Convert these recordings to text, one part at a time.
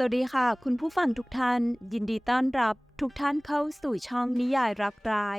สวัสดีค่ะ คุณผู้ฟังทุกท่าน ยินดีต้อนรับทุกท่านเข้าสู่ช่องนิยายรักร้าย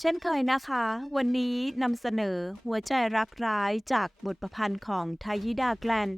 เช่นเคยนะคะ วันนี้นำเสนอหัวใจรักร้ายจากบทประพันธ์ของทายิดาแกลน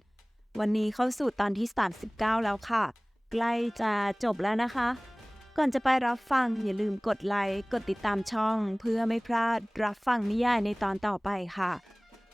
วันนี้เข้าสู่ตอนที่ 39 แล้วค่ะ ใกล้จะจบแล้วนะคะ ก่อนจะไปรับฟังอย่าลืมกดไลค์กดติดตามช่อง เพื่อไม่พลาดรับฟังนิยายในตอนต่อไปค่ะ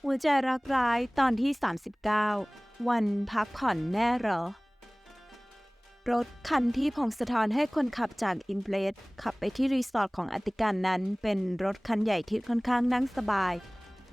หัวใจรักร้ายตอนที่ 39 วันพักผ่อนแน่หรอ รถคันที่พงศธรให้คนขับจากอินเพลสขับไปที่รีสอร์ทของอติการนั้น เป็นรถคันใหญ่ที่ค่อนข้างนั่งสบาย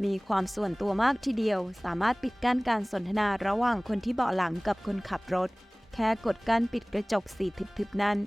มีความส่วนตัวมากทีเดียว สามารถปิดกั้นการสนทนาระหว่างคนที่เบาะหลังกับคนขับรถ แค่กดกั้นปิดกระจกสีทึบๆนั้น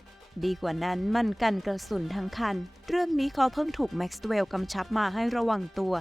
ดีกว่านั้นมันกันกระสุนทั้งคัน เรื่องนี้เขาเพิ่งถูกแม็กซ์เวลล์กำชับมาให้ระวังตัว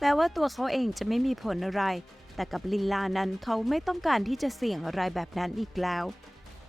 แม้ว่าตัวเขาเองจะไม่มีผลอะไร แต่กับลินลานั้นเขาไม่ต้องการที่จะเสี่ยงอะไรแบบนั้นอีกแล้ว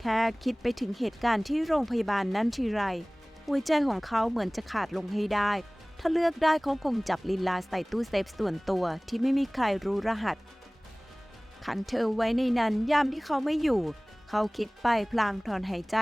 แค่คิดไปถึงเหตุการณ์ที่โรงพยาบาลนั้นทีไร หัวใจของเขาเหมือนจะขาดลงให้ได้ ถ้าเลือกได้เขาคงจับลินลาใส่ตู้เซฟส่วนตัวที่ไม่มีใครรู้รหัส ขังเธอไว้ในนั้นยามที่เขาไม่อยู่ เขาคิดไปพลางถอนหายใจ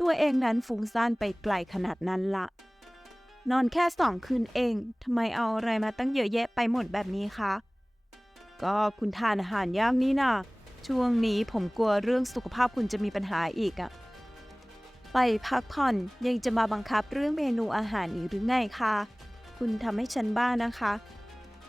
ตัวเองนั้นฟุ้งซ่านไปไกลขนาดนั้นละนอนแค่สองคืนเอง ทำไมเอาอะไรมาตั้งเยอะแยะไปหมดแบบนี้คะ ก็คุณทานอาหารยากนี่นะ ช่วงนี้ผมกลัวเรื่องสุขภาพคุณจะมีปัญหาอีกอะไปพักผ่อนยังจะมาบังคับเรื่องเมนูอาหารอีกหรือไงคะ คุณทำให้ฉันบ้านะคะ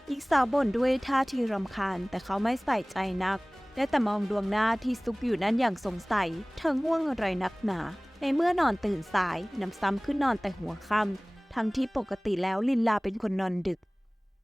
อีกสาวบ่นด้วยท่าทีรำคาญแต่เขาไม่ใส่ใจนัก ได้แต่มองดวงหน้าที่ซุกอยู่นั้นอย่างสงสัย เธอง่วงอะไรนักหนา ในเมื่อนอนตื่นสายนำซ้ำขึ้นนอนแต่หัวค่ำทั้งที่ปกติแล้วลินลาเป็นคนนอนดึก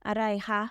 อะไรคะ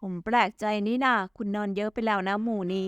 ผมแปลกใจนี่นาคุณนอนเยอะไปแล้วนะหมู่นี้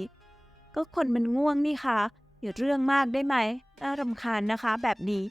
ก็คนมันง่วงนี่คะอย่าเรื่องมากได้ไหมน่ารำคาญนะคะ แบบนี้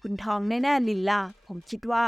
คุณทองแน่ๆลินลาผมคิดว่า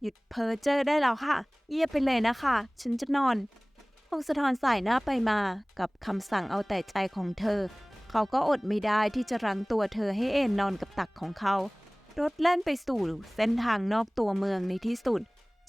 หยุดเพ้อเจ้อได้แล้วค่ะ เยียบไปเลยนะคะ ฉันจะนอนพงศธรสายหน้าไปมากับคำสั่งเอาแต่ใจของเธอ เขาก็อดไม่ได้ที่จะรั้งตัวเธอให้เอนนอนกับตักของเขา รถแล่นไปสู่เส้นทางนอกตัวเมืองในที่สุด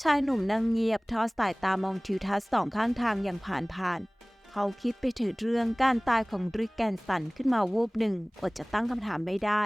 ชายหนุ่มนั่งเงียบทอดสายตามองทิวทัศน์สองข้างทางอย่างผ่านผ่านๆ เขาคิดไปถึงเรื่องการตายของริกแกนสันขึ้นมาวูบหนึ่งอดจะตั้งคำถามไม่ได้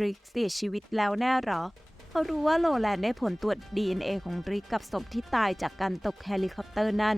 ริกเสียชีวิตแล้วแน่หรอ เขารู้ว่าโลแลนได้ผลตรวจ DNA ของริกกับศพที่ตายจากการตกเฮลิคอปเตอร์นั่น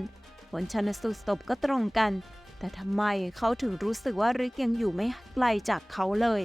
ผลชันสูตรศพก็ตรงกัน แต่ทำไมเขาถึงรู้สึกว่าริกยังอยู่ไม่ไกลจากเขาเลย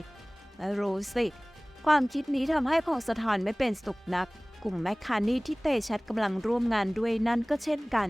ไม่รู้สิความคิดนี้ทำให้พงศธรไม่เป็นสุขนัก กลุ่มแมคคานี่ที่เตชัดกำลังร่วมงานด้วยนั่นก็เช่นกัน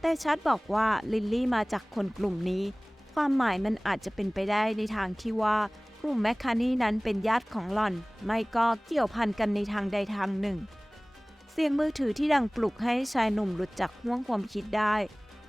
เตชัดบอกว่าลิลลี่มาจากคนกลุ่มนี้ ความหมายมันอาจจะเป็นไปได้ในทางที่ว่ากลุ่มแมคคานี่นั้นเป็นญาติของหล่อน ไม่ก็เกี่ยวพันกันในทางใดทางหนึ่ง เสียงมือถือที่ดังปลุกให้ชายหนุ่มหลุดจากห่วงความคิดได้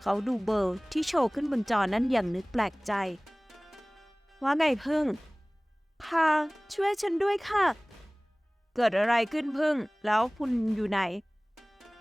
เขาดูเบอร์ที่โชว์ขึ้นบนจอนั้นอย่างนึกแปลกใจ ว่าไงพึ่งค่ะช่วยฉันด้วยค่ะ เกิดอะไรขึ้นพึ่ง แล้วคุณอยู่ไหน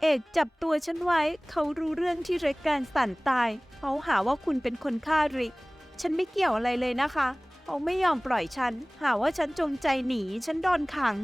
เอกจับตัวฉันไว้ เขารู้เรื่องที่เรกการสั่นตาย เขาหาว่าคุณเป็นคนฆ่าริก ฉันไม่เกี่ยวอะไรเลยนะคะ เขาไม่ยอมปล่อยฉัน หาว่าฉันจงใจหนี ฉันโดนขัง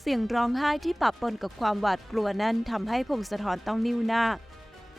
เสียงร้องไห้ที่ปะปนกับความหวาดกลัวนั้นทำให้พงศธรต้องนิ้วหน้า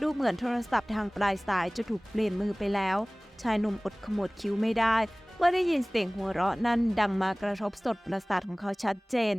ดูเหมือนโทรศัพท์ทางปลายสายจะถูกเปลี่ยนมือไปแล้ว ชายหนุ่มอดขมวดคิ้วไม่ได้ว่าได้ยินเสียงหัวเราะนั้นดังมากระทบสดประสาทของเขาชัดเจน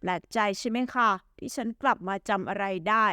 แปลกใจใช่ไหมคะ ที่ฉันกลับมาจำอะไรได้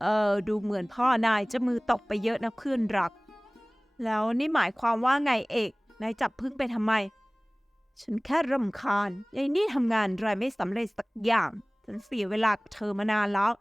เออ ดูเหมือนพ่อนายจะมือตกไปเยอะนะเพื่อนรัก แล้วนี่หมายความว่าไงเอก นายจับพึ่งไปทำไม ฉันแค่รำคาญยายนี่ทำงานอะไรไม่สำเร็จสักอย่าง ฉันเสียเวลาเธอมานานแล้ว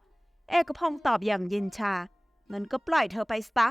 เอกพงตอบอย่างเย็นชางั้นก็ปล่อยเธอไปซะ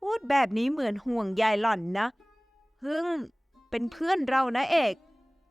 พูดแบบนี้เหมือนห่วงยายหล่อนนะ พึ่ง เป็นเพื่อนเรานะเอก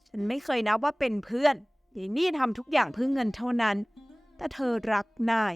ฉันไม่เคยนับว่าเป็นเพื่อน ยายนี่ทำทุกอย่างเพื่อเงินเท่านั้น แต่เธอรักนาย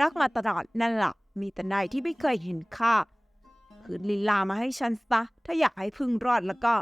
รักมาตลอดนั่นแหละมีแต่นายที่ไม่เคยเห็นค่าคืนลีลามาให้ฉันซะ ถ้าอยากให้พึ่งรอดแล้วก็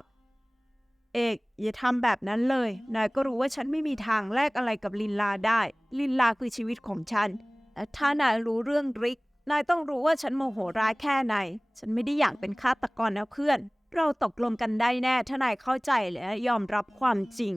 เอกอย่าทำแบบนั้นเลย นายก็รู้ว่าฉันไม่มีทางแลกอะไรกับลินลาได้ ลินลาคือชีวิตของฉันและถ้านายรู้เรื่องริก นายต้องรู้ว่าฉันโมโหร้ายแค่ไหน ฉันไม่ได้อยากเป็นฆาตกรนะเพื่อน เราตกลงกันได้แน่ ถ้านายเข้าใจและยอมรับความจริง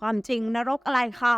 ความจริงนรกอะไรคะ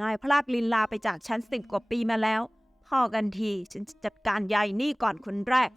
นายพลากลินลาไปจากฉันสิบกว่าปีมาแล้ว พ่อกันทีฉันจะจัดการยายนี่ก่อนคนแรก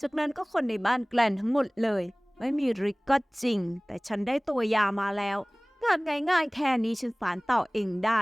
จากนั้นก็คนในบ้านแกลนทั้งหมดเลย ไม่มีริกก็จริง แต่ฉันได้ตัวยามาแล้วงานง่ายๆแค่นี้ฉันสารต่อเองได้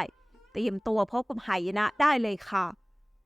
เตรียมตัวพบกับหายนะได้เลยค่ะ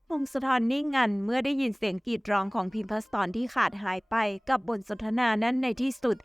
พงศธรนิ่งงันเมื่อได้ยินเสียงกรีดร้องของพิมพัสตอนที่ขาดหายไปกับบทสนทนานั้นในที่สุด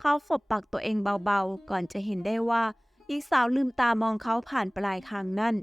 เขาฝบปากตัวเองเบาๆ ก่อนจะเห็นได้ว่า หญิงสาวลืมตามองเขาผ่านปลายคางนั่น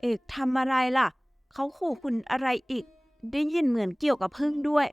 เอกทำอะไรล่ะ เขาขู่คุณอะไรอีก ได้ยินเหมือนเกี่ยวกับพึ่งด้วย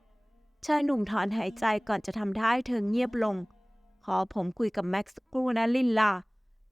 ชายหนุ่มถอนหายใจก่อนจะทำท่าให้เธอเงียบลง ขอผมคุยกับแม็กซ์สักครู่นะลินลา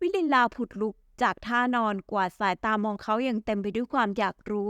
วิลินลาผุดลุกจากท่านอนกวาดสายตามองเขาอย่างเต็มไปด้วยความอยากรู้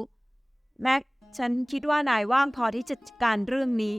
แม็ก ฉันคิดว่านายว่างพอที่จะจัดการเรื่องนี้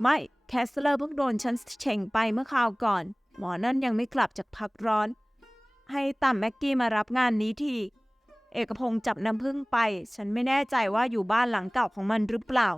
ไม่แคสเลอร์เพิ่งโดนฉันเฉ่งไปเมื่อคราวก่อน หมอนั่นยังไม่กลับจากพักร้อน ให้ต่ำแม็กกี้มารับงานนี้ที เอกพงศ์จับน้ำพึ่งไป ฉันไม่แน่ใจว่าอยู่บ้านหลังเก่าของมันหรือเปล่า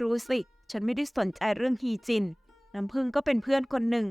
รู้สิ ฉันไม่ได้สนใจเรื่องฮีจิน น้ำพึ่งก็เป็นเพื่อนคนหนึ่ง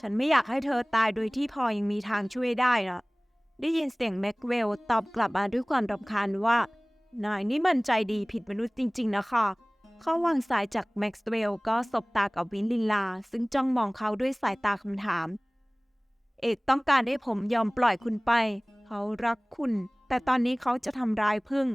ฉันไม่อยากให้เธอตายโดยที่พอยังมีทางช่วยได้นะได้ยินเสียงแม็กเวลตอบกลับมาด้วยความรำคาญว่า นายนี่มันใจดีผิดมนุษย์จริง ๆ นะคะ เขาวางสายจากแม็กเวลก็สบตากับวินลินลา ซึ่งจ้องมองเขาด้วยสายตาคำถาม เอกต้องการให้ผมยอมปล่อยคุณไป เขารักคุณ แต่ตอนนี้เขาจะทำร้ายพึ่ง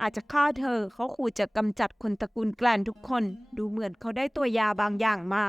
อาจจะฆ่าเธอ เขาขู่จะกำจัดคนตระกูลแกลนทุกคน ดูเหมือนเขาได้ตัวยาบางอย่างมา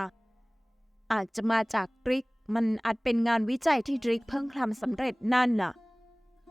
อาจจะมาจากดริก มันอาจเป็นงานวิจัยที่ดริกเพิ่งทำสำเร็จนั่นน่ะ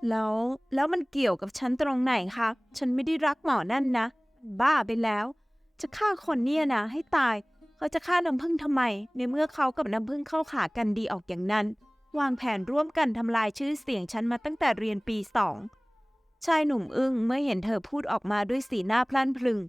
แล้ว แล้วมันเกี่ยวกับฉันตรงไหนคะ ฉันไม่ได้รักหมอนั่นนะ บ้าไปแล้ว จะฆ่าคนเนี่ยนะให้ตาย เขาจะฆ่าน้ำพึ่งทำไม ในเมื่อเขากับน้ำพึ่งเข้าขากันดีออกอย่างนั้น วางแผนร่วมกันทำลายชื่อเสียงฉันมาตั้งแต่เรียนปีสอง ชายหนุ่มอึ้งเมื่อเห็นเธอพูดออกมาด้วยสีหน้าพลันพลึง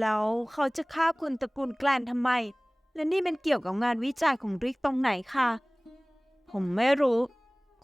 แล้วเขาจะฆ่าคุณตระกูลแกลนทำไม และนี่มันเกี่ยวกับงานวิจัยของริกตรงไหนคะ ผมไม่รู้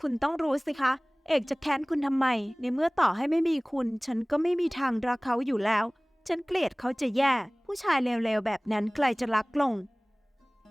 คุณต้องรู้สิคะ เอกจะแค้นคุณทำไม ในเมื่อต่อให้ไม่มีคุณ ฉันก็ไม่มีทางรักเขาอยู่แล้ว ฉันเกลียดเขาจะแย่ ผู้ชายเลวๆแบบนั้นใครจะรักลง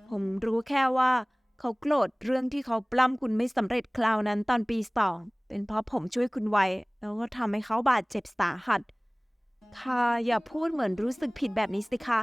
ผมรู้แค่ว่า เขาโกรธเรื่องที่เขาปล้ำคุณไม่สำเร็จคราวนั้นตอนปีสองเป็นเพราะผมช่วยคุณไว้ แล้วก็ทำให้เขาบาดเจ็บสาหัส ค่ะอย่าพูดเหมือนรู้สึกผิดแบบนี้สิคะ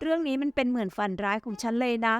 เรื่องนี้มันเป็นเหมือนฝันร้ายของฉันเลยนะ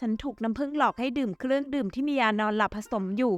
ฉันถูกน้ำผึ้งหลอกให้ดื่มเครื่องดื่มที่มียานอนหลับผสมอยู่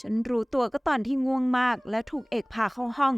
ฉันรู้ตัวก็ตอนที่ง่วงมาก และถูกเอกพาเข้าห้อง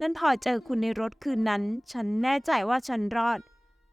นั่นพอเจอคุณในรถคืนนั้น ฉันแน่ใจว่าฉันรอด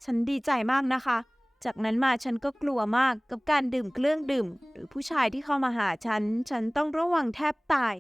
ฉันดีใจมากนะคะ จากนั้นมาฉันก็กลัวมากกับการดื่มเครื่องดื่ม หรือผู้ชายที่เข้ามาหาฉัน ฉันต้องระวังแทบตาย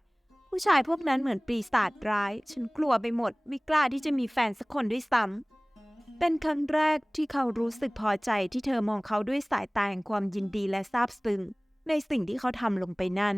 ผู้ชายพวกนั้นเหมือนปีศาจร้าย ฉันกลัวไปหมด ไม่กล้าที่จะมีแฟนสักคนด้วยซ้ำเป็นครั้งแรกที่เขารู้สึกพอใจที่เธอมองเขาด้วยสายตาแห่งความยินดีและซาบซึ้งในสิ่งที่เขาทำลงไปนั่น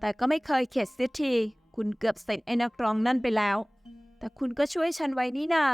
แต่ก็ไม่เคยเข็ดเสียที คุณเกือบเสร็จไอ้นักร้องนั่นไปแล้ว แต่คุณก็ช่วยฉันไว้นี่นา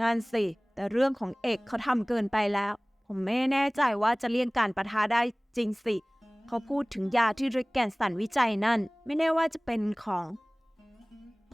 นั่นสิ แต่เรื่องของเอกเขาทำเกินไปแล้ว ผมไม่แน่ใจว่าจะเลี่ยงการประทะได้จริงสิ เขาพูดถึงยาที่ริกแกนสันวิจัยนั่น ไม่แน่ว่าจะเป็นของ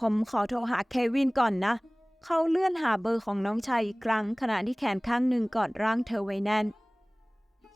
ผมขอโทรหาเควินก่อนนะ เขาเลื่อนหาเบอร์ของน้องชายอีกครั้ง ขณะที่แขนข้างหนึ่งกอดร่างเธอไว้แน่น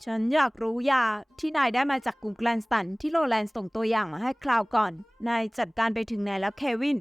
ฉันอยากรู้ยาที่นายได้มาจากกลุ่มแกลนสตันที่โรแลนด์ส่งตัวอย่างมาให้คราวก่อน นายจัดการไปถึงไหนแล้วเควิน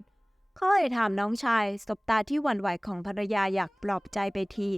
เขาเลยถามน้องชายสบตาที่หวั่นไหวของภรรยาอยากปลอบใจไปที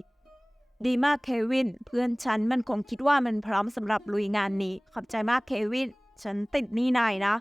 ดีมากเควิน เพื่อนฉันมันคงคิดว่ามันพร้อมสำหรับลุยงานนี้ ขอบใจมากเควิน ฉันติดนี่นายนะ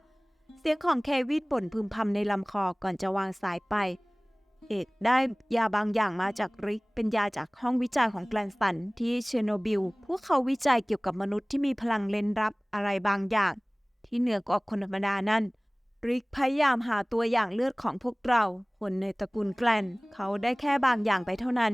เสียงของเควินบ่นพึมพำในลำคอก่อนจะวางสายไป เอกได้ยาบางอย่างมาจากริก เป็นยาจากห้องวิจัยของแกลนสันที่เชอร์โนบิล พวกเขาวิจัยเกี่ยวกับมนุษย์ที่มีพลังเล่นรับอะไรบางอย่าง ที่เหนือกว่าคนธรรมดานั่น ริกพยายามหาตัวอย่างเลือดของพวกเรา คนในตระกูลแกลน เขาได้แค่บางอย่างไปเท่านั้น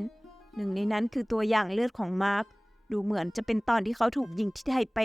หนึ่งในนั้นคือตัวอย่างเลือดของมาร์ค ดูเหมือนจะเป็นตอนที่เขาถูกยิงที่ไทเป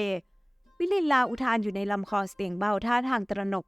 วิลินลาอุทานอยู่ในลำคอเสียงเบาท่าทางตระหนก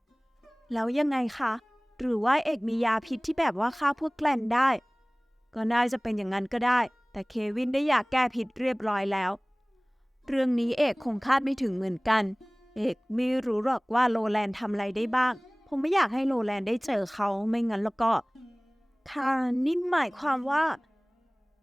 แล้วยังไงคะ หรือว่าเอกมียาพิษที่แบบว่าฆ่าพวกแกลนได้ ก็น่าจะเป็นอย่างนั้นก็ได้ แต่เควินได้ยากแก้พิษเรียบร้อยแล้ว เรื่องนี้เอกคงคาดไม่ถึงเหมือนกัน เอกไม่รู้หรอกว่าโลแลนทำอะไรได้บ้าง ผมไม่อยากให้โลแลนได้เจอเขาไม่งั้นแล้วก็ค่ะนี่หมายความว่า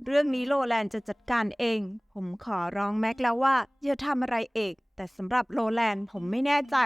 เรื่องนี้โลแลนจะจัดการเอง ผมขอร้องแม็กแล้วว่าอย่าทำอะไรเอก แต่สำหรับโลแลนผมไม่แน่ใจ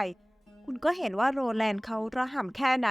คุณก็เห็นว่าโรแลนเขาระห่ำแค่ไหน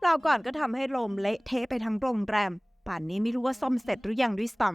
เราวก่อนก็ทำให้โรมเละเทะไปทั้งโรงแรม ป่านนี้ไม่รู้ว่าซ่อมเสร็จหรือยังด้วยซ้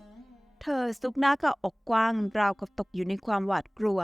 ำเธอซุกหน้ากับอกกว้างราวกับตกอยู่ในความหวาดกลัว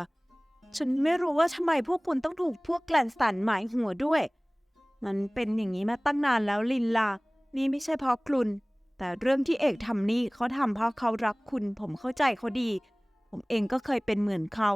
ฉันไม่รู้ว่าทำไมพวกคุณต้องถูกพวกแกลนสันหมายหัวด้วย มันเป็นอย่างนี้มาตั้งนานแล้วลินลานี่ไม่ใช่เพราะคุณ แต่เรื่องที่เอกทำนี่เขาทำเพราะเขารักคุณ ผมเข้าใจเขาดี ผมเองก็เคยเป็นเหมือนเขา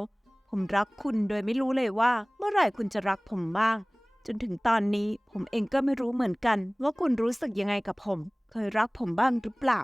ผมรักคุณโดยไม่รู้เลยว่า เมื่อไหร่คุณจะรักผมบ้าง จนถึงตอนนี้ผมเองก็ไม่รู้เหมือนกัน ว่าคุณรู้สึกยังไงกับผม เคยรักผมบ้างหรือเปล่า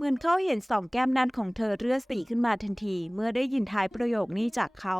เหมือนเขาเห็นสองแก้มนั้นของเธอเลือสีขึ้นมาทันที เมื่อได้ยินท้ายประโยคนี้จากเขา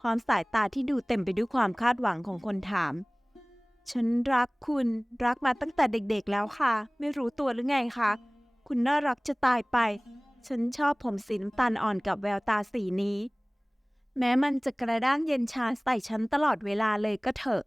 พร้อมสายตาที่ดูเต็มไปด้วยความคาดหวังของคนถาม ฉันรักคุณรักมาตั้งแต่เด็กๆแล้วค่ะ ไม่รู้ตัวหรือไงคะ คุณน่ารักจะตายไป ฉันชอบผมสีน้ำตาลอ่อนกับแววตาสีนี้ แม้มันจะกระด้างเย็นชาใส่ฉันตลอดเวลาเลยก็เถอะ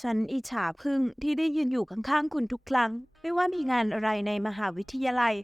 ฉันอิจฉาพึ่งที่ได้ยืนอยู่ข้างๆคุณทุกครั้ง ไม่ว่ามีงานอะไรในมหาวิทยาลัย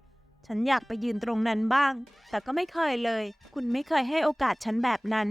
ฉันอยากไปยืนตรงนั้นบ้าง แต่ก็ไม่เคยเลย คุณไม่เคยให้โอกาสฉันแบบนั้น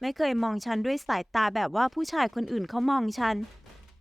ไม่เคยมองฉันด้วยสายตาแบบว่าผู้ชายคนอื่นเขามองฉัน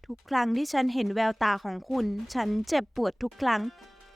ทุกครั้งที่ฉันเห็นแววตาของคุณ ฉันเจ็บปวดทุกครั้ง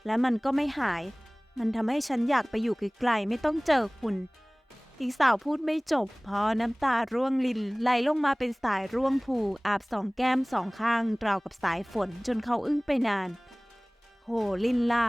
และมันก็ไม่หาย มันทำให้ฉันอยากไปอยู่ไกลๆไม่ต้องเจอคุณหญิงสาวพูดไม่จบเพราะน้ำตาร่วงลินไหลลงมาเป็นสายร่วงผูอาบสองแก้มสองข้างราวกับสายฝนจนเขาอึ้งไปนาน โหลินลา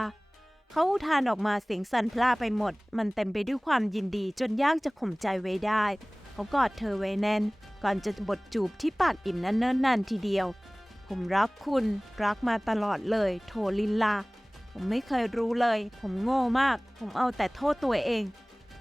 เขาอุทานออกมาเสียงสั่นพล่าไปหมด มันเต็มไปด้วยความยินดีจนยากจะข่มใจไว้ได้ เขากอดเธอไว้แน่น ก่อนจะบดจูบที่ปากอิ่มนั้นเนิ่นนานทีเดียว ผมรักคุณ รักมาตลอดเลย โทลินลา ผมไม่เคยรู้เลย ผมโง่มาก ผมเอาแต่โทษตัวเอง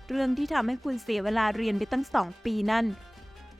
เรื่องที่ทำให้คุณเสียเวลาเรียนไปตั้งสองปีนั่น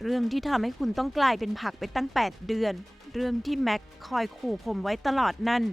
เรื่องที่ทำให้คุณต้องกลายเป็นผักไปตั้ง 8 เดือน เรื่องที่แม็กคอยขู่ผมไว้ตลอดนั่น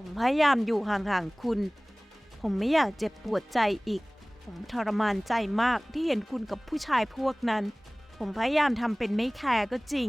ผมพยายามอยู่ห่างๆคุณ ผมไม่อยากเจ็บปวดใจอีก ผมทรมานใจมากที่เห็นคุณกับผู้ชายพวกนั้น ผมพยายามทำเป็นไม่แคร์ก็จริง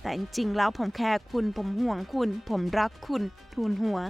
แต่จริงๆแล้วผมแคร์คุณ ผมห่วงคุณ ผมรักคุณ ทูลหัว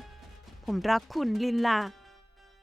ผมรักคุณลินลา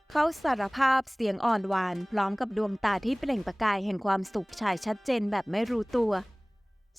เขาสารภาพเสียงอ่อนหวาน พร้อมกับดวงตาที่เปล่งประกายแห่งความสุขฉายชัดเจนแบบไม่รู้ตัว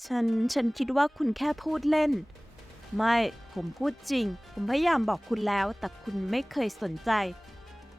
ฉัน ฉันคิดว่าคุณแค่พูดเล่น ไม่ผมพูดจริง ผมพยายามบอกคุณแล้ว แต่คุณไม่เคยสนใจ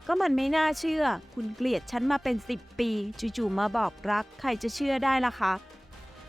ก็มันไม่น่าเชื่อ คุณเกลียดฉันมาเป็นสิบปี จู่ๆมาบอกรัก ใครจะเชื่อได้ล่ะคะ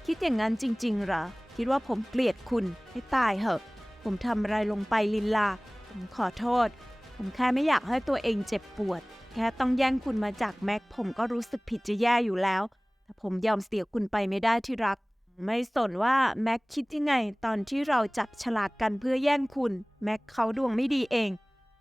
คิดอย่างนั้นจริงๆเหรอ คิดว่าผมเกลียดคุณให้ตายเหอะ ผมทำอะไรลงไปลินลา ผมขอโทษ ผมแค่ไม่อยากให้ตัวเองเจ็บปวด แค่ต้องแย่งคุณมาจากแม็ก ผมก็รู้สึกผิดจะแย่อยู่แล้ว แต่ผมยอมเสียคุณไปไม่ได้ที่รัก ไม่สนว่าแม็กคิดยังไงตอนที่เราจับฉลากกันเพื่อแย่งคุณ แม็กเขาดวงไม่ดีเอง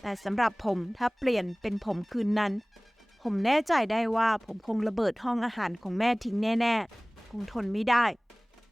แต่สำหรับผมถ้าเปลี่ยนเป็นผมคืนนั้น ผมแน่ใจได้ว่าผมคงระเบิดห้องอาหารของแม่ทิ้งแน่ ๆ คงทนไม่ได้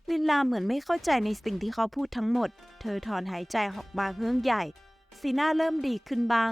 ลินลาเหมือนไม่เข้าใจในสิ่งที่เขาพูดทั้งหมด เธอถอนหายใจออกมาเฮืองใหญ่ สีหน้าเริ่มดีขึ้นบ้าง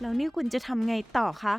แล้วนี่คุณจะทำไงต่อคะ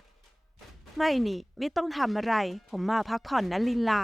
ไม่นี่ ไม่ต้องทำอะไร ผมมาพักผ่อนนะลินลา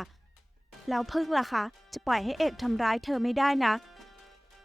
แล้วพึ่งล่ะคะ จะปล่อยให้เอกทำร้ายเธอไม่ได้นะ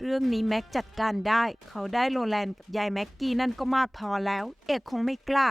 เรื่องนี้แม็กจัดการได้ เขาได้โรแลนด์กับยายแม็กกี้นั่นก็มากพอแล้ว เอกคงไม่กล้า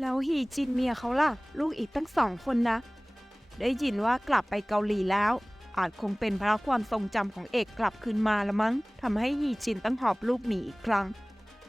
แล้วฮีจินเมียเขาล่ะ ลูกอีกตั้งสองคนนะ ได้ยินว่ากลับไปเกาหลีแล้ว อาจคงเป็นเพราะความทรงจำของเอกกลับคืนมาละมั้งทำให้ฮีจินต้องหอบลูกหนีอีกครั้ง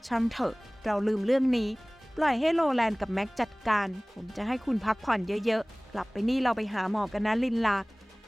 ช่างเถอะ เราลืมเรื่องนี้ ปล่อยให้โรแลนด์กับแม็กจัดการ ผมจะให้คุณพักผ่อนเยอะๆ กลับไปนี่เราไปหาหมอกันนะลินลา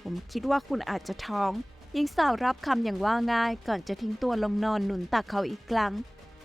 ผมคิดว่าคุณอาจจะท้องหญิงสาวรับคำอย่างว่าง่าย ก่อนจะทิ้งตัวลงนอนหนุนตักเขาอีกครั้ง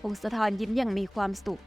พงศธรยิ้มอย่างมีความสุข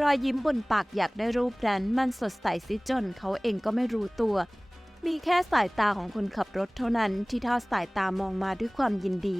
รอยยิ้มบนปากอยากได้รูปนั้นมันสดใสซิจนเขาเองก็ไม่รู้ตัว มีแค่สายตาของคนขับรถเท่านั้นที่ทอดสายตามองมาด้วยความยินดี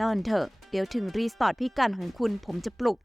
นอนเถอะ เดี๋ยวถึงรีสอร์ทพี่กันของคุณผมจะปลุก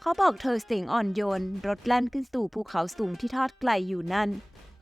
เขาบอกเธอเสียงอ่อนโยน รถแล่นขึ้นสู่ภูเขาสูงที่ทอดไกลอยู่นั่น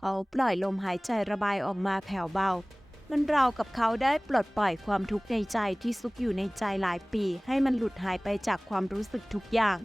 เขาปล่อยลมหายใจระบายออกมาแผ่วเบา มันราวกับเขาได้ปลดปล่อยความทุกข์ในใจที่ซุกอยู่ในใจหลายปี ให้มันหลุดหายไปจากความรู้สึกทุกอย่าง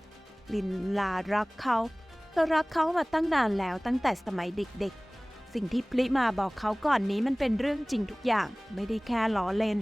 ลินลารักเขาเธอรักเขามาตั้งนานแล้วตั้งแต่สมัยเด็กๆ สิ่งที่พลิมาบอกเขาก่อนนี้มันเป็นเรื่องจริงทุกอย่างไม่ได้แค่ล้อเล่น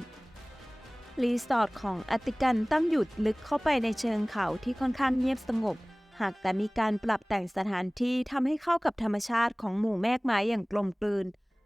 รีสอร์ทของอติกันตั้งอยู่ลึกเข้าไปในเชิงเขาที่ค่อนข้างเงียบสงบ หากแต่มีการปรับแต่งสถานที่ทำให้เข้ากับธรรมชาติของหมู่แมกไม้อย่างกลมกลืน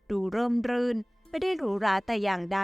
ดูเริ่มรื่น ไม่ได้หรูหราแต่อย่างใด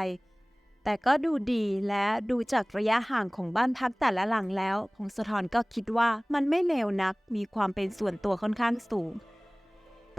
แต่ก็ดูดีและดูจากระยะห่างของบ้านพักแต่ละหลังแล้วพงศธรก็คิดว่ามันไม่เลวนัก มีความเป็นส่วนตัวค่อนข้างสูง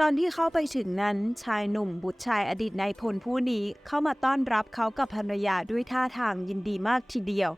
ตอนที่เข้าไปถึงนั้นชายหนุ่มบุตรชายอดีตนายพลผู้นี้เข้ามาต้อนรับเขากับภรรยาด้วยท่าทางยินดีมากทีเดียว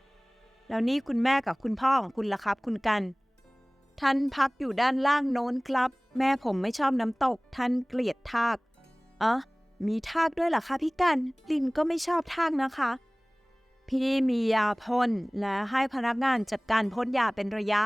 แล้วนี่คุณแม่กับคุณพ่อของคุณล่ะครับคุณกัน ท่านพักอยู่ด้านล่างโน้นครับ แม่ผมไม่ชอบน้ำตก ท่านเกลียดทากอ๋อมีทากด้วยเหรอคะพี่กันลินก็ไม่ชอบทากนะคะ พี่มียาพ่นและให้พนักงานจัดการพ่นยาเป็นระยะ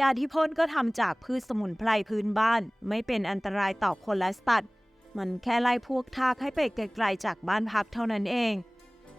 ยาที่พ่นก็ทำจากพืชสมุนไพรพื้นบ้าน ไม่เป็นอันตรายต่อคนและสัตว์มันแค่ไล่พวกทากให้ไปไกลๆจากบ้านพักเท่านั้นเอง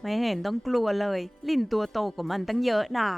ไม่เห็นต้องกลัวเลย ลินตัวโตกว่ามันตั้งเยอะนะ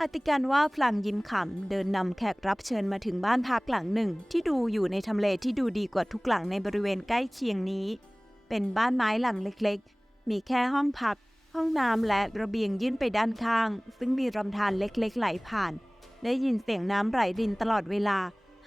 อติการว่าพลางยิ้มขำเดินนำแขกรับเชิญมาถึงบ้านพักหลังหนึ่ง ที่ดูอยู่ในทำเลที่ดูดีกว่าทุกหลังในบริเวณใกล้เคียงนี้ เป็นบ้านไม้หลังเล็กๆ มีแค่ห้องพัก ห้องน้ำและระเบียงยื่นไปด้านข้าง ซึ่งมีลำธารเล็กๆ ไหลผ่าน ได้ยินเสียงน้ำไหลรินตลอดเวลา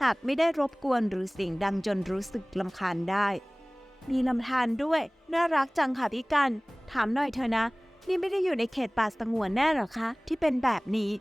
หากไม่ได้รบกวนหรือเสียงดังจนรู้สึกลำคาญได้ มีลำธารด้วย น่ารักจังค่ะพี่กัน ถามหน่อยเถอนะ นี่ไม่ได้อยู่ในเขตป่าสงวนแน่หรอคะ ที่เป็นแบบนี้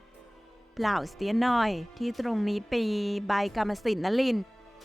เปล่าเสียหน่อยที่ตรงนี้ปีใบกรรมสิทธิ์นลิน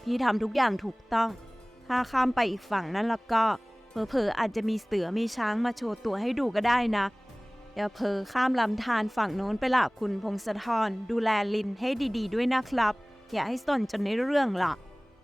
พี่ทำทุกอย่างถูกต้อง ถ้าข้ามไปอีกฝั่งนั้นแล้วก็เผลอๆอาจจะมีเสือมีช้างมาโชว์ตัวให้ดูก็ได้นะอย่าเผลอข้ามลำธารฝั่งโน้นไปละคุณพงศธรดูแลลินให้ดีๆด้วยนะครับ อย่าให้สนจนในเรื่องละ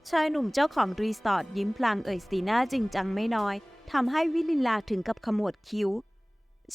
ชายหนุ่มเจ้าของรีสอร์ทยิ้มพลางเอ่ยสีหน้าจริงจังไม่น้อยทำให้วิลินลาถึงกับขมวดคิ้ว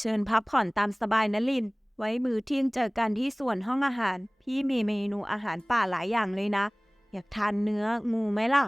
เชิญพักผ่อนตามสบายนะลิน ไว้มือเที่ยงเจอกันที่ส่วนห้องอาหาร พี่มีเมนูอาหารป่าหลายอย่างเลยนะ อยากทานเนื้องูไหมล่ะ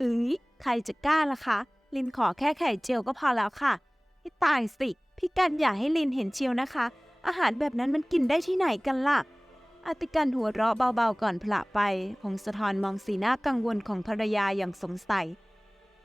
อ้ยใครจะกล้าล่ะคะ ลินขอแค่ไข่เจียวก็พอแล้วค่ะให้ตายสิ พี่กันอย่าให้ลินเห็นเชียวนะคะ อาหารแบบนั้นมันกินได้ที่ไหนกันล่ะ อติกันหัวเราะเบาๆก่อนพละไปพงศธรมองสีหน้ากังวลของภรรยาอย่างสงสัย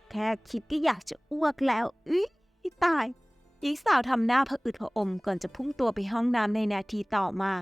แค่คิดก็อยากจะอ้วกแล้วอุ๊ยพี่ตาย หญิงสาวทำหน้าผะอืดผะอมก่อนจะพุ่งตัวไปห้องน้ำในนาทีต่อมา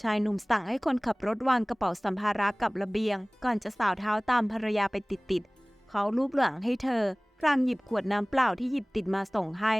ชายหนุ่มสั่งให้คนขับรถวางกระเป๋าสัมภาระกับระเบียง ก่อนจะสาวเท้าตามภรรยาไปติดๆเขาลูบหลังให้เธอพรางหยิบขวดน้ำเปล่าที่หยิบติดมาส่งให้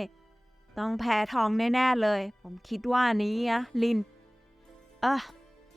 ต้องแพ้ท้องแน่ๆเลย ผมคิดว่านี้นะลินเอะ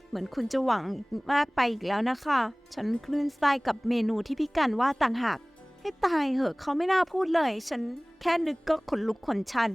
เหมือนคุณจะหวังมากไปอีกแล้วนะคะ ฉันคลื่นไส้กับเมนูที่พี่กันว่าต่างหาก ให้ตายเหอะเขาไม่น่าพูดเลย ฉันแค่นึกก็ขนลุกขนชัน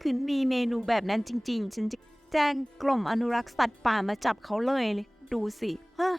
คืนมีเมนูแบบนั้นจริง ๆ ฉันจะแจ้งกลุ่มอนุรักษ์สัตว์ป่ามาจับเขาเลย ดูสิฮะ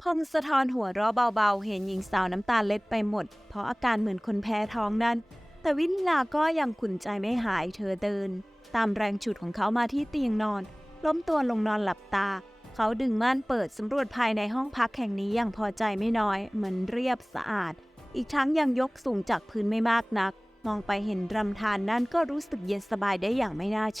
พงสะทอนหัวเราะเบาๆ เห็นหญิงสาวน้ำตาเล็ดไปหมด เพราะอาการเหมือนคนแพ้ท้องนั่น แต่วินิลาก็ยังขุนใจไม่หายเธอเดิน ตามแรงฉุดของเขามาที่เตียงนอน ล้มตัวลงนอนหลับตา เขาดึงม่านเปิดสำรวจภายในห้องพักแห่งนี้อย่างพอใจไม่น้อย มันเรียบสะอาด อีกทั้งยังยกสูงจากพื้นไม่มากนัก มองไปเห็นรำธารนนั่นก็รู้สึกเย็นสบายได้อย่างไม่น่าเ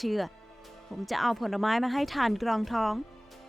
ชื่อ ผมจะเอาผลไม้มาให้ทานกรองท้อง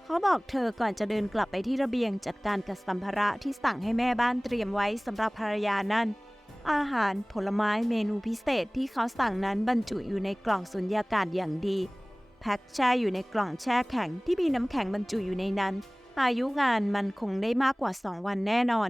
เขาบอกเธอก่อนจะเดินกลับไปที่ระเบียงจัดการกับสัมภาระที่สั่งให้แม่บ้านเตรียมไว้สำหรับภรรยานั่น อาหารผลไม้เมนูพิเศษที่เขาสั่งนั้นบรรจุอยู่ในกล่องสุญญากาศอย่างดี แพ็คแช่อยู่ในกล่องแช่แข็งที่มีน้ำแข็งบรรจุอยู่ในนั้น อายุงานมันคงได้มากกว่า 2 วันแน่นอน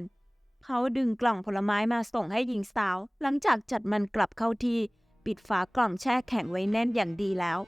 เขาดึงกล่องผลไม้มาส่งให้หญิงสาว หลังจากจัดมันกลับเข้าที่ ปิดฝากล่องแช่แข็งไว้แน่นอย่างดีแล้ว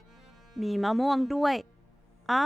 มีมะม่วงด้วยอ้า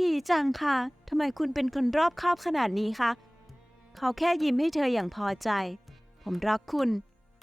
ดีจังค่ะทำไมคุณเป็นคนรอบคอบขนาดนี้คะเขาแค่ยิ้มให้เธออย่างพอใจ ผมรักคุณ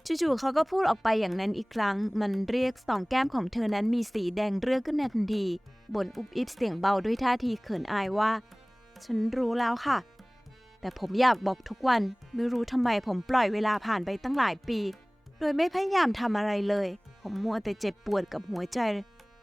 จู่ๆเขาก็พูดออกไปอย่างนั้นอีกครั้ง มันเรียกสองแก้มของเธอนั้นมีสีแดงเรื่องขึ้นทันทีบ่นอุบอิบเสียงเบาด้วยท่าทีเขินอายว่า ฉันรู้แล้วค่ะ แต่ผมอยากบอกทุกวัน ไม่รู้ทำไมผมปล่อยเวลาผ่านไปตั้งหลายปี โดยไม่พยายามทำอะไรเลย ผมมัวแต่เจ็บปวดกับหัวใจ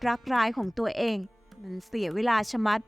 รักร้ายของตัวเอง มันเสียเวลาชะมัด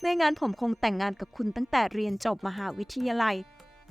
ไม่งั้นผมคงแต่งงานกับคุณตั้งแต่เรียนจบมหาวิทยาลัย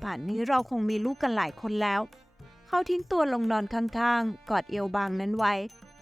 ป่านนี้เราคงมีลูกกันหลายคนแล้ว เขาทิ้งตัวลงนอนข้างๆ กอดเอวบางนั้นไว้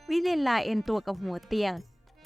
วิเลนลาเอ็นตัวกับหัวเตียง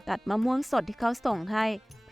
กัดมะม่วงสดที่เขาส่งให้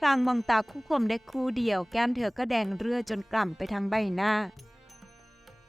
พลางมองตาคู่คมได้ครู่เดียว แก้มเธอก็แดงเรือจนกล่ำไปทางใบหน้า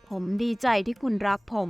ผมดีใจที่คุณรักผม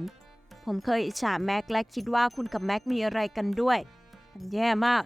ผมเคยอิจฉาแม็กและคิดว่าคุณกับแม็กมีอะไรกันด้วยมันแย่มาก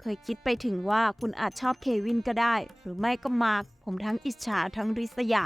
เคยคิดไปถึงว่าคุณอาจชอบเควินก็ได้ หรือไม่ก็มาร์คผมทั้งอิจฉาทั้งริษยา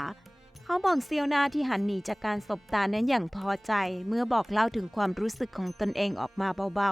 เขามองเซียวหน้าที่หันหนีจากการสบตานั้นอย่างพอใจ เมื่อบอกเล่าถึงความรู้สึกของตนเองออกมาเบา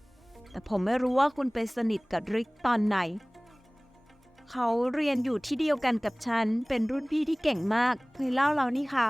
ๆ แต่ผมไม่รู้ว่าคุณไปสนิทกับริกตอนไหน เขาเรียนอยู่ที่เดียวกันกับฉัน เป็นรุ่นพี่ที่เก่งมากเคยเล่าเรานี่คะ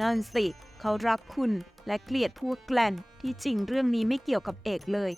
นั่นสิ เขารักคุณและเกลียดพวกแกลนที่จริงเรื่องนี้ไม่เกี่ยวกับเอกเลย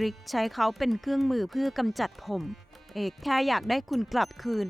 ริกใช้เขาเป็นเครื่องมือเพื่อกำจัดผม เอกแค่อยากได้คุณกลับคืน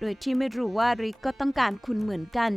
โดยที่ไม่รู้ว่าริกก็ต้องการคุณเหมือนกัน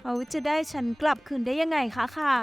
เขาจะได้ฉันกลับคืนได้ยังไงคะค่ะ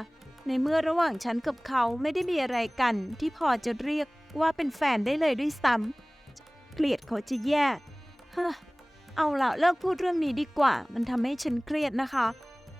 ในเมื่อระหว่างฉันกับเขาไม่ได้มีอะไรกันที่พอจะเรียกว่าเป็นแฟนได้เลยด้วยซ้ำ เกลียดเขาจะแย่เฮ้อเอาละเลิกพูดเรื่องนี้ดีกว่า มันทำให้ฉันเครียดนะคะ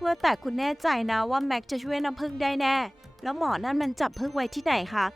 ว่าแต่คุณแน่ใจนะว่าแม็กจะช่วยน้ำพึ่งได้แน่ แล้วหมอนั่นมันจับพึ่งไว้ที่ไหนคะ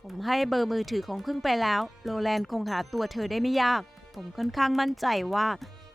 ผมให้เบอร์มือถือของพึ่งไปแล้ว โรแลนด์คงหาตัวเธอได้ไม่ยาก ผมค่อนข้างมั่นใจว่า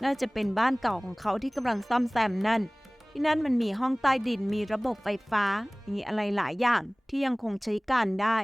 น่าจะเป็นบ้านเก่าของเขาที่กำลังซ่อมแซมนั่น ที่นั่นมันมีห้องใต้ดินมีระบบไฟฟ้า มีอะไรหลายอย่างที่ยังคงใช้การได้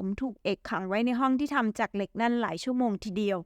ผมถูกเอกขังไว้ในห้องที่ทำจากเหล็กนั่นหลายชั่วโมงทีเดียว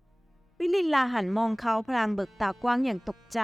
วิลินลาหันมองเขาพลางเบิกตากว้างอย่างตกใจ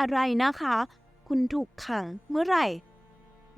อะไรนะคะ คุณถูกขังเมื่อไหร่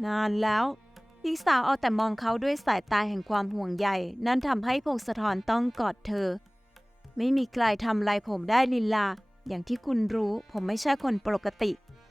นานแล้วหญิงสาวเอาแต่มองเขาด้วยสายตาแห่งความห่วงใย นั่นทำให้พงศธรต้องกอดเธอ ไม่มีใครทำอะไรผมได้ลินลา อย่างที่คุณรู้ ผมไม่ใช่คนปกติ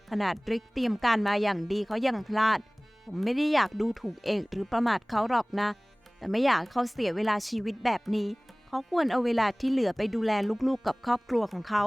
ขนาดริกเตรียมการมาอย่างดีเขายังพลาด ผมไม่ได้อยากดูถูกเอกหรือประมาทเขาหรอกนะ แต่ไม่อยากเขาเสียเวลาชีวิตแบบนี้ เขาควรเอาเวลาที่เหลือไปดูแลลูกๆกับครอบครัวของเขา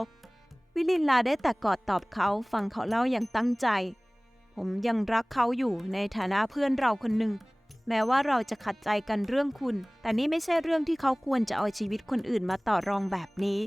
วิลินลาได้แต่กอดตอบเขาฟังเขาเล่าอย่างตั้งใจ ผมยังรักเขาอยู่ในฐานะเพื่อนเราคนหนึ่ง แม้ว่าเราจะขัดใจกันเรื่องคุณ แต่นี่ไม่ใช่เรื่องที่เขาควรจะเอาชีวิตคนอื่นมาต่อรองแบบนี้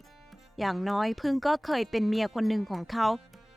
อย่างน้อยพึ่งก็เคยเป็นเมียคนหนึ่งของเขา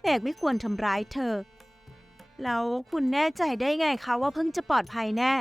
เอกไม่ควรทำร้ายเธอ แล้วคุณแน่ใจได้ไงคะว่าพึ่งจะปลอดภัยแน่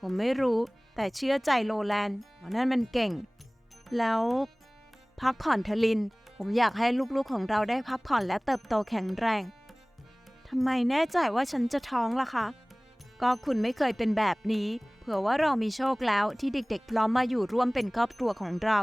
ผมไม่รู้แต่เชื่อใจโลแลนด์หมอนั่นมันเก่ง แล้วพักผ่อนเถอะลิน ผมอยากให้ลูกๆของเราได้พักผ่อนและเติบโตแข็งแรงทำไมแน่ใจว่าฉันจะท้องล่ะคะ ก็คุณไม่เคยเป็นแบบนี้ เผื่อว่าเรามีโชคแล้วที่เด็กๆ พร้อมมาอยู่ร่วมเป็นครอบครัวของเรา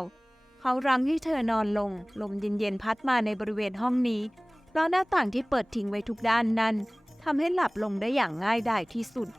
เขารั้งให้เธอนอนลง ลมเย็นๆพัดมาในบริเวณห้องนี้ เพราะหน้าต่างที่เปิดทิ้งไว้ทุกด้านนั้น ทำให้หลับลงได้อย่างง่ายดายที่สุด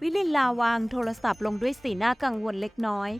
วิลินลาวางโทรศัพท์ลงด้วยสีหน้ากังวลเล็กน้อย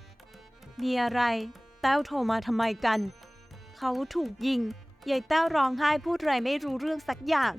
มีอะไร แต้วโทรมาทำไมกัน เขาถูกยิงยายแต้วร้องไห้พูดอะไรไม่รู้เรื่องสักอย่าง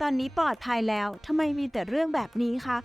ตอนนี้ปลอดภัยแล้วทำไมมีแต่เรื่องแบบนี้คะ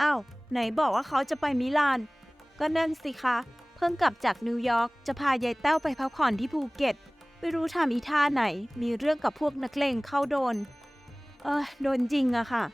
อ้าวไหนบอกว่าเขาจะไปมิลาน ก็นั่นสิคะ เพิ่งกลับจากนิวยอร์กจะพายายแต้วไปพักผ่อนที่ภูเก็ต ไม่รู้ทำอีท่าไหน มีเรื่องกับพวกนักเลงเข้าโดน เออโดนจริงอะค่ะ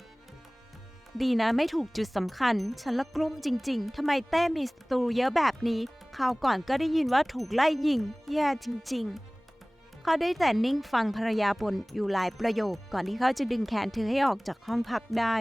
ดีนะไม่ถูกจุดสำคัญ ฉันละกลุ้มจริง ๆทำไมแต้มีศัตรูเยอะแบบนี้คราวก่อนก็ได้ยินว่าถูกไล่ยิง แย่จริง ๆ เขาได้แต่นิ่งฟังภรรยาบ่นอยู่หลายประโยค ก่อนที่เขาจะดึงแขนเธอให้ออกจากห้องพักได้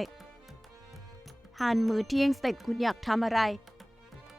ทานมื้อเที่ยงเสร็จคุณอยากทำอะไร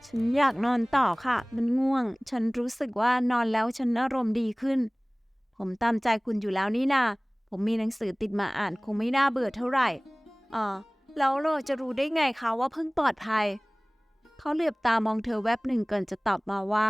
ฉันอยากนอนต่อค่ะ มันง่วง ฉันรู้สึกว่านอนแล้วฉันอารมณ์ดีขึ้น ผมตามใจคุณอยู่แล้วนี่นา ผมมีหนังสือติดมาอ่านคงไม่น่าเบื่อเท่าไหร่อ่าแล้วเราจะรู้ได้ไงคะว่าเพิ่งปลอดภัย เขาเหลือบตามองเธอแวบหนึ่งก่อนจะตอบมาว่า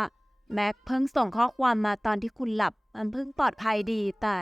แม็กเพิ่งส่งข้อความมาตอนที่คุณหลับ มันเพิ่งปลอดภัยดีแต่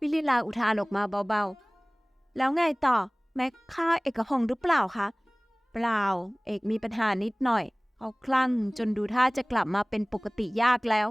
วิลิลาอุทานออกมาเบาๆ แล้วไงต่อ แม็กฆ่าเอกพงศ์หรือเปล่าคะ เปล่า เอกมีปัญหานิดหน่อย เขาคลั่งจนดูท่าจะกลับมาเป็นปกติยากแล้ว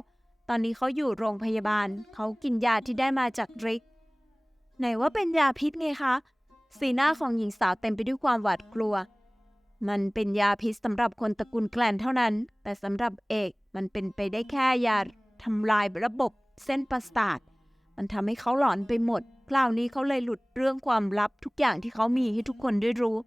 ตอนนี้เขาอยู่โรงพยาบาล เขากินยาที่ได้มาจากริก ไหนว่าเป็นยาพิษไงคะ สีหน้าของหญิงสาวเต็มไปด้วยความหวาดกลัว มันเป็นยาพิษสำหรับคนตระกูลแกลนเท่านั้น แต่สำหรับเอกมันเป็นไปได้แค่ยาทำลายระบบเส้นประสาท มันทำให้เขาหลอนไปหมด คราวนี้เขาเลยหลุดเรื่องความลับทุกอย่างที่เขามีให้ทุกคนได้รู้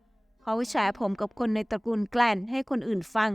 เขาแฉผมกับคนในตระกูลแกลนให้คนอื่นฟัง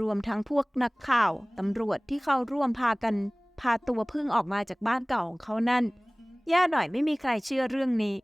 รวมทั้งพวกนักข่าวตำรวจที่เข้าร่วมพากัน พาตัวพึ่งออกมาจากบ้านเก่าของเขานั่น ย่าหน่อยไม่มีใครเชื่อเรื่องนี้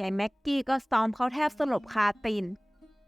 ยายแม็กกี้ก็ซ้อมเขาแทบสลบคาตีน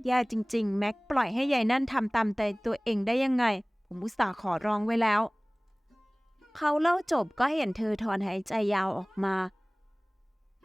แย่จริง ๆ แม็กปล่อยให้ยายนั่นทำตามใจตัวเองได้ยังไง ผมอุตส่าห์ขอร้องไว้แล้ว เขาเล่าจบก็เห็นเธอถอนหายใจยาวออกมา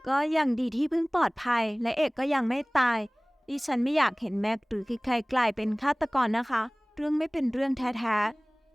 ก็ยังดีที่เพิ่งปลอดภัย และเอกก็ยังไม่ตาย ดิฉันไม่อยากเห็นแม็กหรือใครๆกลายเป็นฆาตกรนะคะ เรื่องไม่เป็นเรื่องแท้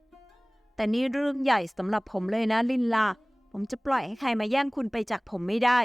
ๆแต่นี่เรื่องใหญ่สำหรับผมเลยนะลินลา ผมจะปล่อยให้ใครมาแย่งคุณไปจากผมไม่ได้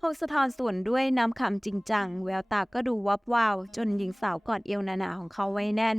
พงศธรส่วนด้วยน้ำคำจริงจัง แววตาก็ดูวับวาว จนหญิงสาวกอดเอวหนาๆของเขาไว้แน่น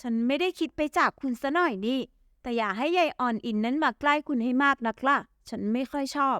ฉันไม่ได้คิดไปจากคุณซะหน่อยนี่ แต่อย่าให้ยายอ่อนอินนั้นมาใกล้คุณให้มากนักล่ะ ฉันไม่ค่อยชอบ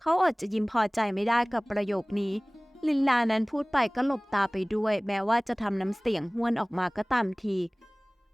เขาอดจะยิ้มพอใจไม่ได้กับประโยคนี้ ลินลานั้นพูดไปก็หลบตาไปด้วย แม้ว่าจะทำน้ำเสียงห้วนออกมาก็ตามที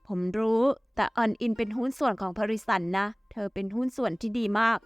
ผมรู้ แต่ออนอินเป็นหุ้นส่วนของบริษัทนะ เธอเป็นหุ้นส่วนที่ดีมาก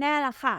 แน่ละค่ะ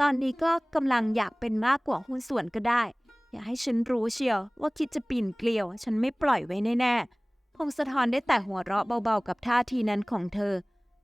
ตอนนี้ก็กำลังอยากเป็นมากกว่าหุ้นส่วนก็ได้ อย่าให้ฉันรู้เชียว ว่าคิดจะปีนเกลียว ฉันไม่ปล่อยไว้แน่ๆพงศธรได้แต่หัวเราะเบาๆกับท่าทีนั้นของเธอ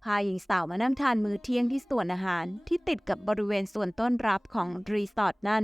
พาหญิงสาวมานั่งทานมื้อเที่ยงที่ส่วนอาหารที่ติดกับบริเวณส่วนต้นรับของรีสอร์ทนั่น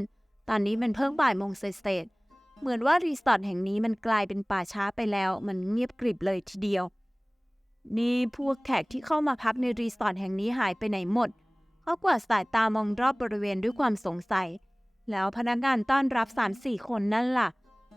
ตอนนี้มันเพิ่งบ่ายโมงเศษๆ เหมือนว่ารีสอร์ทแห่งนี้มันกลายเป็นป่าช้าไปแล้ว มันเงียบกริบเลยทีเดียว นี่พวกแขกที่เข้ามาพักในรีสอร์ทแห่งนี้หายไปไหนหมด เขากวาดสายตามองรอบบริเวณด้วยความสงสัย แล้วพนักงานต้อนรับสามสี่คนนั่นล่ะ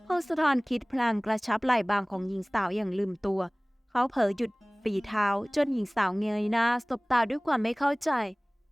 พงศธรคิดพลางกระชับไหล่บางของหญิงสาวอย่างลืมตัว เขาเผลอหยุดฝีเท้าจนหญิงสาวเงยหน้าสบตาด้วยความไม่เข้าใจ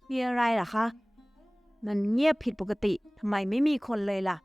มีอะไรล่ะคะ มันเงียบผิดปกติทำไมไม่มีคนเลยล่ะ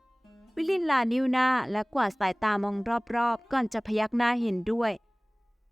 วิลินลานิ้วหน้าและกวาดสายตามองรอบๆ ก่อนจะพยักหน้าเห็นด้วย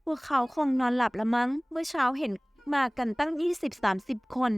พวกเขาคงนอนหลับละมั้ง เมื่อเช้าเห็นมากันตั้ง 20-30 คน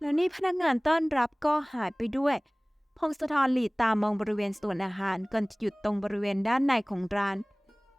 แล้วนี่พนักงานต้อนรับก็หายไปด้วย พงศธรหลีดตามองบริเวณส่วนอาหารก่อนจะหยุดตรงบริเวณด้านในของร้าน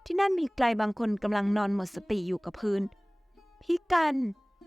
ที่นั่นมีใครบางคนกำลังนอนหมดสติอยู่กับพื้น พี่กัน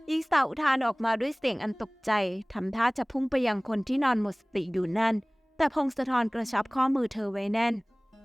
อีสาวอุทานออกมาด้วยเสียงอันตกใจทำท่าจะพุ่งไปยังคนที่นอนหมดสติอยู่นั่น แต่พงศธรกระชับข้อมือเธอไว้แน่น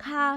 ค่ะ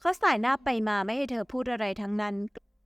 เขาสายหน้าไปมาไม่ให้เธอพูดอะไรทั้งนั้น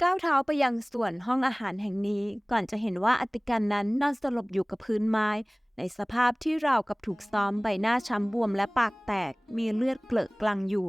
ก้าวเท้าไปยังส่วนห้องอาหารแห่งนี้ ก่อนจะเห็นว่าอติกันนั้นนอนสลบอยู่กับพื้นไม้ ในสภาพที่ราวกับถูกซ้อมใบหน้าช้ำบวมและปากแตก มีเลือดเกลอะกลังอยู่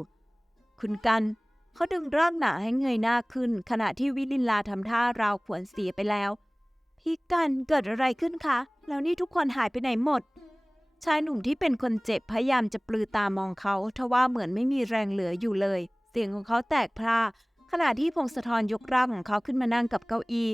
คุณกันเขาดึงร่างหนาให้เงยหน้าขึ้น ขณะที่วิลินลาทำท่าราวขวนเสียไปแล้ว พี่กันเกิดอะไรขึ้นคะ แล้วนี่ทุกคนหายไปไหนหมด ชายหนุ่มที่เป็นคนเจ็บพยายามจะปลือตามองเขาทว่าเหมือนไม่มีแรงเหลืออยู่เลย เสียงของเขาแตกพร่าขณะที่พงศธรยกร่างของเขาขึ้นมานั่งกับเก้าอี้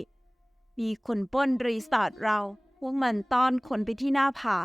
มีคนป้นรีสอร์ทเรา พวกมันต้อนคนไปที่หน้าผา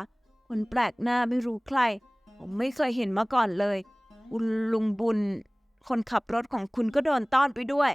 คนแปลกหน้าไม่รู้ใคร ผมไม่เคยเห็นมาก่อนเลย คุณลุงบุญ คนขับรถของคุณก็โดนต้อนไปด้วย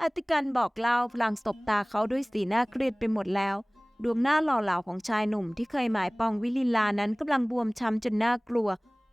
อติกันบอกเล่าพลางสบตาเขาด้วยสีหน้าเครียดไปหมดแล้ว ดวงหน้าหล่อเหลาของชายหนุ่มที่เคยหมายปองวิลินลานั้นกำลังบวมช้ำจนน่ากลัว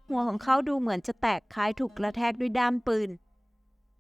หัวของเขาดูเหมือนจะแตกคล้ายถูกกระแทกด้วยด้ามปืน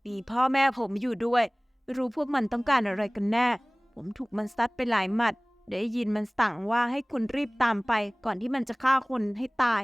มีพ่อแม่ผมอยู่ด้วยไม่รู้พวกมันต้องการอะไรกันแน่ ผมถูกมันซัดไปหลายหมัด ได้ยินมันสั่งว่าให้คุณรีบตามไป ก่อนที่มันจะฆ่าคนให้ตาย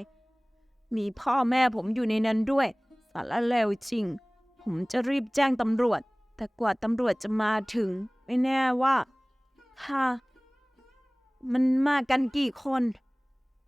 มีพ่อแม่ผมอยู่ในนั้นด้วย สารเลวจริง ผมจะรีบแจ้งตำรวจ แต่กว่าตำรวจจะมาถึง ไม่แน่ว่าฮ่า มันมากันกี่คน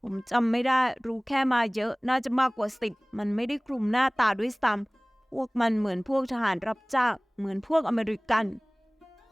ผมจำไม่ได้รู้แค่มาเยอะน่าจะมากกว่าสิบมันไม่ได้คลุมหน้าตาด้วยซ้ำพวกมันเหมือนพวกทหารรับจ้างเหมือนพวกอเมริกัน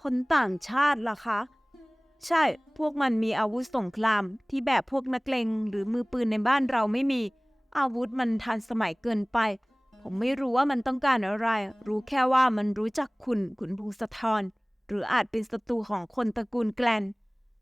คนต่างชาติล่ะคะ ใช่พวกมันมีอาวุธสงครามที่แบบพวกนักเลงหรือมือปืนในบ้านเราไม่มี อาวุธมันทันสมัยเกินไป ผมไม่รู้ว่ามันต้องการอะไร รู้แค่ว่ามันรู้จักคุณขุนพงศธรหรืออาจเป็นศัตรูของคนตระกูลแกลน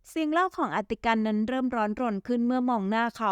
เสียงเล่าของอติกันนั้นเริ่มร้อนรนขึ้นเมื่อมองหน้าเขา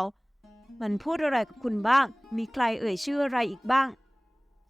มันพูดอะไรกับคุณบ้าง มีใครเอ่ยชื่ออะไรอีกบ้าง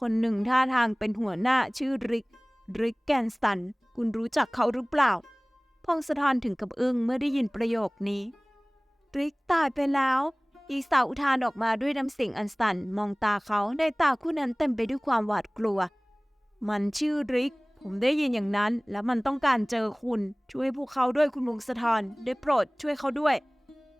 คนหนึ่งท่าทางเป็นหัวหน้าชื่อริก ริกแกนสัน คุณรู้จักเขาหรือเปล่า พงศธรถึงกับอึ้งเมื่อได้ยินประโยคนี้ ริกตายไปแล้ว อีสาวอุทานออกมาด้วยน้ำเสียงอันสั่น มองตาเขาในตาคู่นั้นเต็มไปด้วยความหวาดกลัว มันชื่อริก ผมได้ยินอย่างนั้น แล้วมันต้องการเจอคุณ ช่วยพวกเขาด้วยคุณพงศธรได้โปรดช่วยเขาด้วย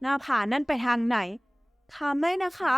หน้าผานั่นไปทางไหนค่ะไม่นะคะ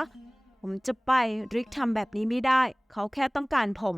ผมจะไปริกทำแบบนี้ไม่ได้ เขาแค่ต้องการผม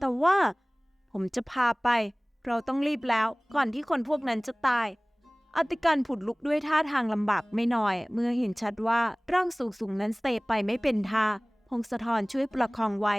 แต่ว่าผมจะพาไป เราต้องรีบแล้วก่อนที่คนพวกนั้นจะตายอติกันผุดลุกด้วยท่าทางลำบากไม่น้อย เมื่อเห็นชัดว่าร่างสูงสูงนั้นเซไปไม่เป็นท่าพงศธรช่วยประคองไว้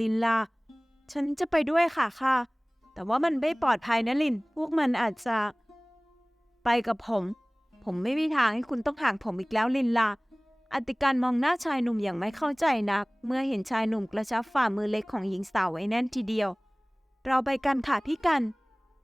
ลินลา ฉันจะไปด้วยค่ะค่ะ แต่ว่ามันไม่ปลอดภัยนะลิน พวกมันอาจจะไปกับผม ผมไม่มีทางให้คุณต้องห่างผมอีกแล้วลินลาอติการมองหน้าชายหนุ่มอย่างไม่เข้าใจนัก เมื่อเห็นชายหนุ่มกระชับฝ่ามือเล็กของหญิงสาวไว้แน่นทีเดียว เราไปกันค่ะพี่กัน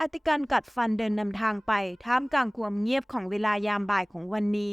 อติการกัดฟันเดินนำทางไป ท่ามกลางความเงียบของเวลายามบ่ายของวันนี้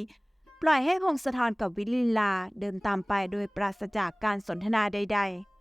ปล่อยให้พงศธรกับวิลินลาเดินตามไปโดยปราศจากการสนทนาใด ๆ